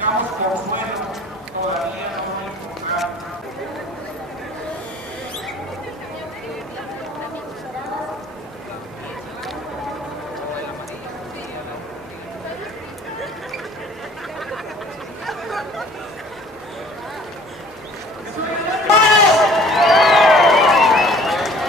buscamos consuelo, todavía no lo encontramos.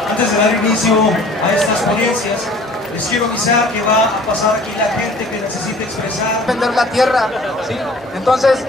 Antes de dar inicio a estas ponencias, les quiero avisar que va a pasar aquí la gente que necesita expresar. defender la tierra. ¿sí? Entonces,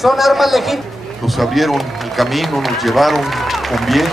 son armas legítimas. nos abrieron el camino, nos llevaron con bien.